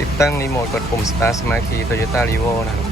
ติดตั้งรีโมทกดปุ่ม Start Smart Key Toyota r e v o นะครับ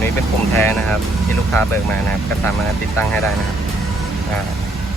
นี้เป็นปุ่มแท้นะครับ ที่ลูกค้าเบิกมานะครับ ก็สามารถติดตั้งให้ได้นะครับ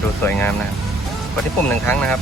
ดูสวยงามนะครับกดที่ปุ่มหนึ่งครั้งนะครับ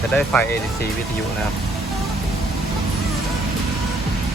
จะได้ไฟ ADC วิทยุนะครับ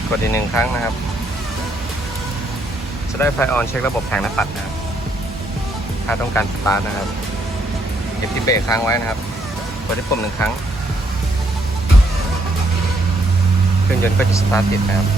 กดอีกหนึ่งครั้งนะครับ จะได้ไฟออนเช็คระบบแผงหน้าปัดนะครับ ถ้าต้องการสตาร์ทนะครับเก็บที่เบรกค้างไว้นะครับ กดที่ปุ่มหนึ่งครั้ง เครื่องยนต์ก็จะสตาร์ทติดนะครับ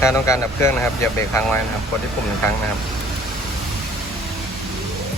ถ้าต้องการดับเครื่องนะครับอย่าเบรกค้างไว้นะครับกดที่ปุ่มหนึ่งครั้งนะครับ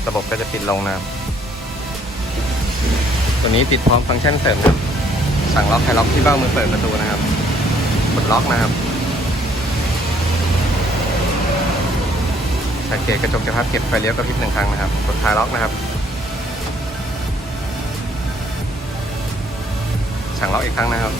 ระบบก็จะปิดลงนะครับ ตัวนี้ติดพร้อมฟังก์ชันเสริมครับ สั่งล็อกไฮล็อกที่เบ้ามือเปิดประตูนะครับ กดล็อกนะครับ สังเกตกระจกจะพับเก็บไฟเลี้ยวกระพริบหนึ่งครั้งนะครับ กดคลายล็อกนะครับ สั่งล็อกอีกครั้งนะครับ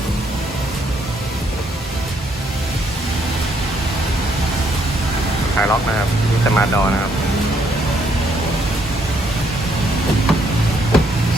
คลายล็อกนะครับที่สมาร์ทดอนะครับ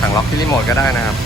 สั่งล็อกที่รีโมทก็ได้นะครับ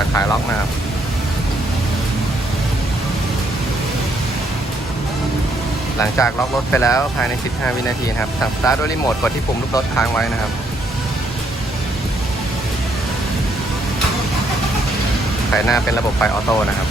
สั่งคลายล็อกนะครับ หลังจากล็อกรถไปแล้วภายใน 15 วินาทีนะครับสั่งสตาร์ทด้วยรีโมทกดที่ปุ่มลูกรถค้างไว้นะครับไฟหน้าเป็นระบบไฟออโต้นะครับ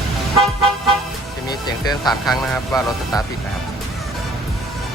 จะมีเสียงเตือน 3 ครั้งนะครับ ว่ารถสตาร์ทติดนะครับ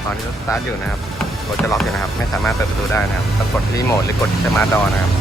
ตอนนี้รถสตาร์ทอยู่นะครับรถจะล็อกอยู่นะครับ ไม่สามารถเปิดประตูได้นะครับ ต้องกดรีโมทหรือกดสมาร์ทดอนะครับ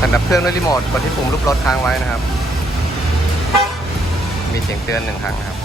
สั่งดับเครื่องด้วยรีโมทกดที่ปุ่มรูปรถค้างไว้นะครับ มีเสียงเตือนหนึ่งครั้งครับ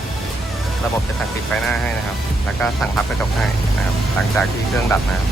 ระบบจะสั่งปิดไฟหน้าให้นะครับ แล้วก็สั่งพับกระจกให้นะครับ หลังจากที่เครื่องดับนะครับ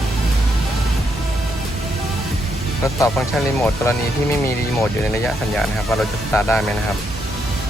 ทดสอบฟังก์ชันรีโมทกรณีที่ไม่มีรีโมทอยู่ในระยะสัญญาณนะครับว่าเรถจะสตาร์ทได้ไหมนะครับ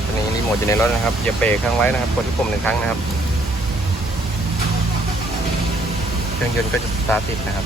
ตอนนี้รีโมทอยู่ในรถนะครับอย่าเบรกค้างไว้นะครับกดที่ปุ่มหนึ่งครั้งนะครับ เครื่องยนต์ก็จะสตาร์ทติดนะครับ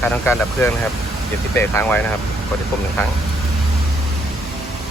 ถ้าต้องการดับเครื่องนะครับเหยียบที่เบรกค้างไว้นะครับกดที่ปุ่มหนึ่งครั้ง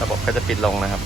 ระบบก็จะปิดลงนะครับ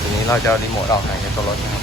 ทีนี้เราจะเอารีโมทออกห่างจากตัวรถนะครับ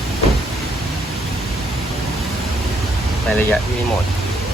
ในระยะที่รีโมท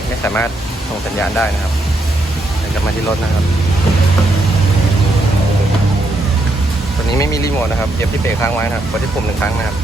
ไม่สามารถส่งสัญญาณได้นะครับเดี๋ยวกลับมาที่รถนะครับ ตัวนี้ไม่มีรีโมทนะครับเหยียบที่เบรกค้างไว้นะครับกดที่ปุ่มหนึ่งครั้งนะครับ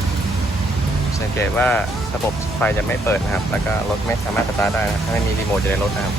สังเกตว่าระบบไฟจะไม่เปิดนะครับ แล้วก็รถไม่สามารถสตาร์ทได้นะถ้าไม่มีรีโมทอยู่ในรถนะครับ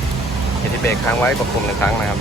เหยียบที่เบรกค้างไว้กดปุ่มหนึ่งครั้งนะครับ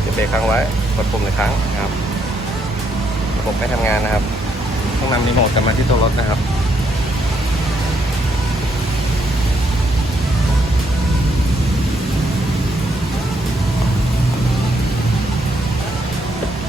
เหยียบเบรกค้างไว้กดปุ่มหนึ่งครั้งนะครับ ระบบไม่ทำงานนะครับ ต้องนำรีโมทกลับมาที่ตัวรถนะครับ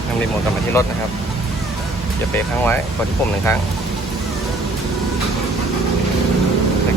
นำรีโมทกลับมาที่รถนะครับอย่าเบรกค้างไว้กดที่ปุ่มหนึ่งครั้ง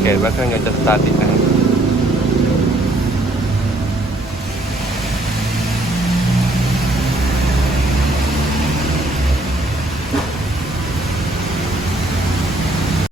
เกตว่าเครื่องยนต์จะสตาร์ทติดนะครับ